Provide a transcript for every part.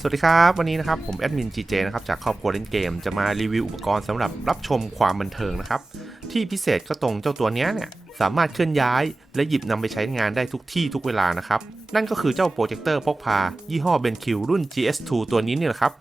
สวัสดีครับ วันนี้นะครับผมแอดมิน GJ นะครับจากครอบครัวเล่นเกมจะมารีวิวอุปกรณ์สำหรับรับชมความบันเทิงนะครับ ที่พิเศษก็ตรงเจ้าตัวเนี้ยเนี่ยสามารถเคลื่อนย้าย และหยิบนำไปใช้งานได้ทุกที่ทุกเวลานะครับ นั่นก็คือเจ้าโปรเจคเตอร์พกพา ยี่ห้อ BenQ รุ่น GS2 ตัวนี้เนี่ยแหละครับ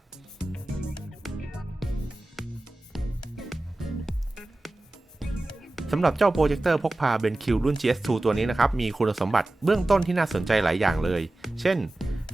สำหรับเจ้าโปรเจคเตอร์พกพา BenQ รุ่น GS2 ตัวนี้นะครับมีคุณสมบัติเบื้องต้นที่น่าสนใจหลายอย่างเลย เช่น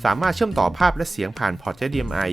สามารถเชื่อมต่อภาพและเสียงผ่านพอร์ต HDMI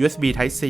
USB Type C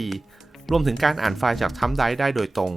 รวมถึงการอ่านไฟล์จากทัมไดได้โดยตรง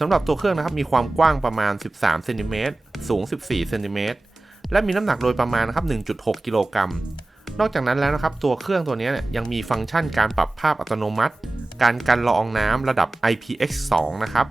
สำหรับตัวเครื่องนะครับมีความกว้างประมาณ 13 เซนติเมตร สูง 14 เซนติเมตร และมีน้ำหนักโดยประมาณนะครับ 1.6 กิโลกรัม นอกจากนั้นแล้วนะครับ ตัวเครื่องตัวนี้เนี่ยยังมีฟังก์ชันการปรับภาพอัตโนมัติ การกันละอองน้ำระดับ IPX2 นะครับ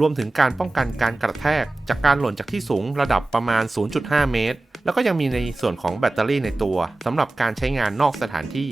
รวมถึงการป้องกันการกระแทกจากการหล่นจากที่สูงระดับประมาณ 0.5 เมตร แล้วก็ยังมีในส่วนของแบตเตอรี่ในตัวสำหรับการใช้งานนอกสถานที่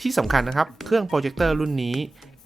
ที่สำคัญนะครับ เครื่องโปรเจคเตอร์รุ่นนี้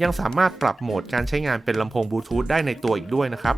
ยังสามารถปรับโหมดการใช้งานเป็นลำโพงบลูทูธได้ในตัวอีกด้วยนะครับ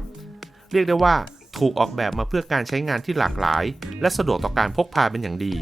เรียกได้ว่าถูกออกแบบมาเพื่อการใช้งานที่หลากหลาย และสะดวกต่อการพกพาเป็นอย่างดี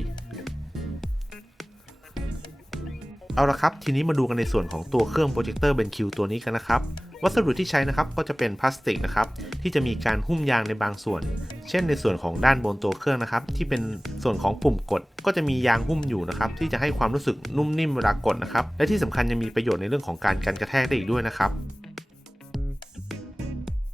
เอาละครับ ทีนี้มาดูกันในส่วนของตัวเครื่องโปรเจคเตอร์ BenQ ตัวนี้กันนะครับ วัสดุที่ใช้นะครับก็จะเป็นพลาสติกนะครับที่จะมีการหุ้มยางในบางส่วน เช่นในส่วนของด้านบนตัวเครื่องนะครับ ที่เป็นส่วนของปุ่มกด ก็จะมียางหุ้มอยู่นะครับที่จะให้ความรู้สึกนุ่มนิ่มเวลากดนะครับและที่สำคัญยังมีประโยชน์ในเรื่องของการกันกระแทกได้อีกด้วยนะครับ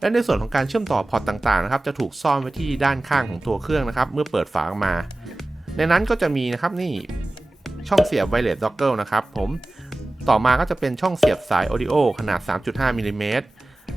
และในส่วนของการเชื่อมต่อพอร์ตต่างๆนะครับจะถูกซ่อนไว้ที่ด้านข้างของตัวเครื่องนะครับ เมื่อเปิดฝาออกมา ในนั้นก็จะมีนะครับนี่ช่องเสียบไวเลสด็อกเกิลนะครับผมต่อมาก็จะเป็นช่องเสียบสาย Audio ขนาด 3.5มิลลิเมตร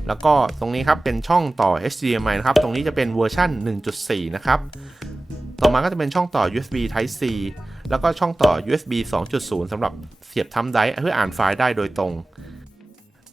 แล้วก็ตรงนี้ครับเป็นช่องต่อ HDMI นะครับ ตรงนี้จะเป็นเวอร์ชัน1.4 นะครับ ต่อมาก็จะเป็นช่องต่อ USB Type C แล้วก็ช่องต่อ USB 2.0สำหรับเสียบทัมไดเพื่ออ่านไฟล์ได้โดยตรง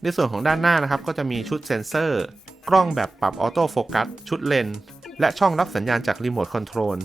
ในส่วนของด้านหน้านะครับ ก็จะมีชุดเซ็นเซอร์ กล้องแบบปรับออโต้โฟกัส ชุดเลนส์และช่องรับสัญญาณจากรีโมทคอนโทรล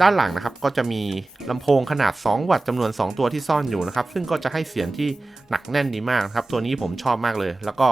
ด้านหลังนะครับก็จะมีลำโพงขนาด 2 วัตต์จำนวน 2 ตัวที่ซ่อนอยู่นะครับซึ่งก็จะให้เสียงที่หนักแน่นดีมากครับตัวนี้ผมชอบมากเลย แล้วก็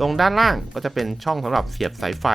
ตรงด้านล่างก็จะเป็นช่องสำหรับเสียบสายไฟ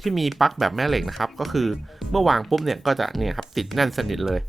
ที่มีปลั๊กแบบแม่เหล็กนะครับก็คือเมื่อวางปุ๊บเนี่ยก็จะเนี่ยครับติดแน่นสนิทเลย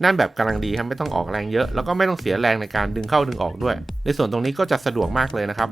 แน่นแบบกำลังดีครับไม่ต้องออกแรงเยอะ แล้วก็ไม่ต้องเสียแรงในการดึงเข้าดึงออกด้วย ในส่วนตรงนี้ก็จะสะดวกมากเลยนะครับ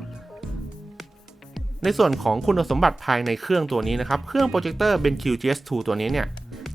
ในส่วนของคุณสมบัติภายในเครื่องตัวนี้นะครับ เครื่องโปรเจคเตอร์ BenQ GS2 ตัวนี้เนี่ย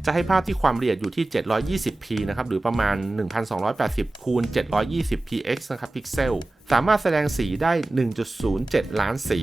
จะให้ภาพที่ความละเอียดอยู่ที่ 720p นะครับ หรือประมาณ 1280คูณ 720px นะครับพิกเซล สามารถแสดงสีได้ 1.07 ล้านสี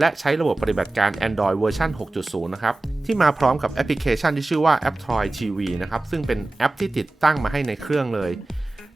และใช้ระบบปฏิบัติการ Android เวอร์ชัน6.0 นะครับ ที่มาพร้อมกับแอปพลิเคชันที่ชื่อว่า a p t r o i TV นะครับ ซึ่งเป็นแอปที่ติดตั้งมาให้ในเครื่องเลย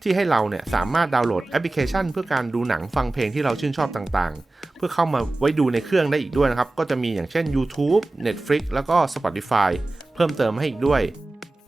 ที่ให้เราเนี่ยสามารถดาวน์โหลดแอปพลิเคชัน เพื่อการดูหนังฟังเพลงที่เราชื่นชอบต่างๆ เพื่อเข้ามาไว้ดูในเครื่องได้อีกด้วยนะครับ ก็จะมีอย่างเช่น YouTube Netflix แล้วก็ Spotify เพิ่มเติมให้อีกด้วย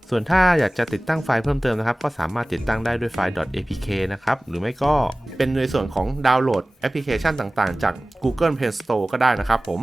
ส่วนถ้าอยากจะติดตั้งไฟล์เพิ่มเติมนะครับ ก็สามารถติดตั้งได้ด้วยไฟล์ .apk นะครับ หรือไม่ก็เป็นในส่วนของดาวน์โหลดแอปพลิเคชันต่างๆ จาก Google Play Store ก็ได้นะครับผม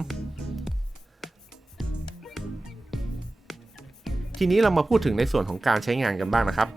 ทีนี้เรามาพูดถึงในส่วนของการใช้งานกันบ้างนะครับ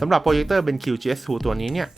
สำหรับโปรเจคเตอร์ BenQ GS2 ตัวนี้เนี่ย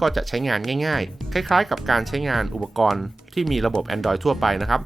ก็จะใช้งานง่าย ๆ คล้ายๆ กับการใช้งานอุปกรณ์ที่มีระบบ Android ทั่วไปนะครับ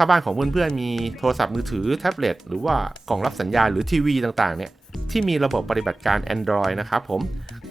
ถ้าบ้านของเพื่อนๆมีโทรศัพท์มือถือแท็บเล็ตหรือว่ากล่องรับสัญญาณหรือทีวีต่างๆเนี่ยที่มีระบบปฏิบัติการ Android นะครับผม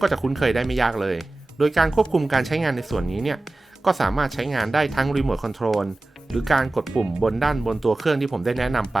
ก็จะคุ้นเคยได้ไม่ยากเลย โดยการควบคุมการใช้งานในส่วนนี้เนี่ยก็สามารถใช้งานได้ทั้งรีโมทคอนโทรลหรือการกดปุ่มบนด้านบนตัวเครื่องที่ผมได้แนะนำไป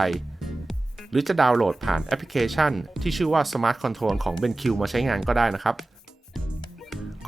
หรือจะดาวน์โหลดผ่านแอปพลิเคชัน ที่ชื่อว่า Smart Control ของ BenQ มาใช้งานก็ได้นะครับ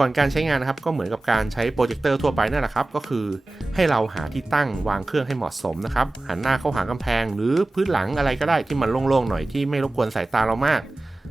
ก่อนการใช้งานนะครับก็เหมือนกับการใช้โปรเจคเตอร์ทั่วไปนั่นแหละครับ ก็คือให้เราหาที่ตั้งวางเครื่องให้เหมาะสมนะครับ หันหน้าเข้าหากำแพง หรือพื้นหลังอะไรก็ได้ที่มันโล่งๆหน่อยที่ไม่รบกวนสายตาเรามาก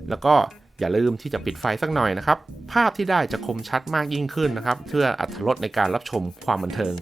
แล้วก็อย่าลืมที่จะปิดไฟสักหน่อยนะครับ ภาพที่ได้จะคมชัดมากยิ่งขึ้นนะครับ เพื่ออัตรสในการรับชมความบันเทิง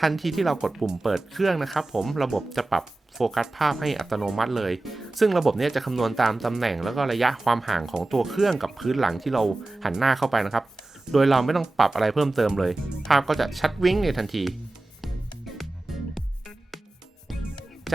ทันทีที่เรากดปุ่มเปิดเครื่องนะครับ ผมระบบจะปรับโฟกัสภาพให้อัตโนมัติเลย ซึ่งระบบนี้จะคำนวณตามตำแหน่งแล้วก็ระยะความห่างของตัวเครื่องกับพื้นหลังที่เราหันหน้าเข้าไปนะครับ โดยเราไม่ต้องปรับอะไรเพิ่มเติมเลย ภาพก็จะชัดวิ่งในทันที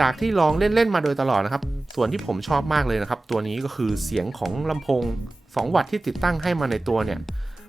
จากที่ลองเล่น ๆ มาโดยตลอดนะครับ ส่วนที่ผมชอบมากเลยนะครับ ตัวนี้ก็คือเสียงของลำโพง 2 วัตต์ที่ติดตั้งให้มาในตัวเนี่ย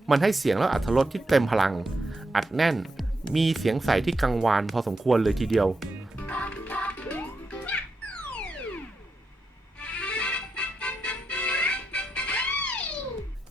มันให้เสียงแล้วอัตรสที่เต็มพลัง อัดแน่น มีเสียงใสที่กังวานพอสมควรเลยทีเดียว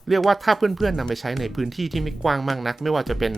เรียกว่าถ้าเพื่อนๆนำไปใช้ในพื้นที่ที่ไม่กว้างมากนัก ไม่ว่าจะเป็น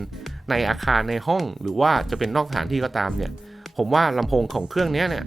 ในอาคารในห้อง หรือว่าจะเป็นนอกสถานที่ก็ตามเนี่ย ผมว่าลำโพงของเครื่องนี้เนี่ย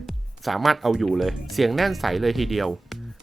สามารถเอาอยู่เลย เสียงแน่นใสเลยทีเดียว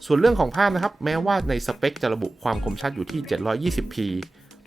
ส่วนเรื่องของภาพนะครับ แม้ว่าในสเปคจะระบุความคมชัดอยู่ที่ 720p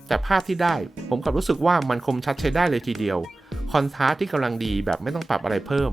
แต่ภาพที่ได้ ผมกลับรู้สึกว่ามันคมชัดใช้ได้เลยทีเดียว คอนทราสต์ที่กำลังดีแบบไม่ต้องปรับอะไรเพิ่ม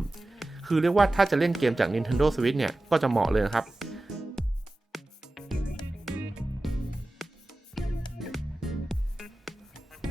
คือเรียกว่าถ้าจะเล่นเกมจาก Nintendo Switch เนี่ยก็จะเหมาะเลยนะครับ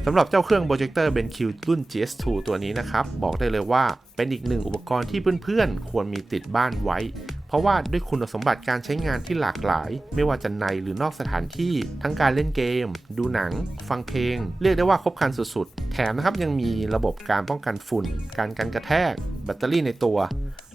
สำหรับเจ้าเครื่องโปรเจคเตอร์ BenQ รุ่น GS2 ตัวนี้นะครับ บอกได้เลยว่าเป็นอีกหนึ่งอุปกรณ์ที่เพื่อนๆ ควรมีติดบ้านไว้ เพราะว่าด้วยคุณสมบัติการใช้งานที่หลากหลาย ไม่ว่าจะในหรือนอกสถานที่ ทั้งการเล่นเกม ดูหนัง ฟังเพลง เรียกได้ว่าครบครันสุดๆ แถมนะครับยังมีระบบการป้องกันฝุ่น การกันกระแทก แบตเตอรี่ในตัว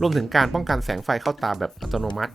รวมถึงการป้องกันแสงไฟเข้าตาแบบอัตโนมัติ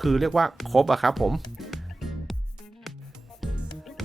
คือเรียกว่าครบอะครับผม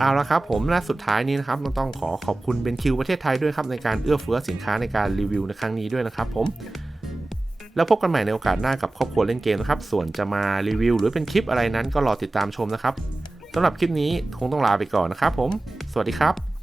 เอาละครับผมและสุดท้ายนี้นะครับต้องขอขอบคุณเบนคิวประเทศไทยด้วยครับในการเอื้อเฟื้อสินค้าในการรีวิวในครั้งนี้ด้วยนะครับผมแล้วพบกันใหม่ในโอกาสหน้ากับครอบครัวเล่นเกมนะครับ ส่วนจะมารีวิว หรือเป็นคลิปอะไรนั้นก็รอติดตามชมนะครับสำหรับคลิปนี้คงต้องลาไปก่อนนะครับผม สวัสดีครับ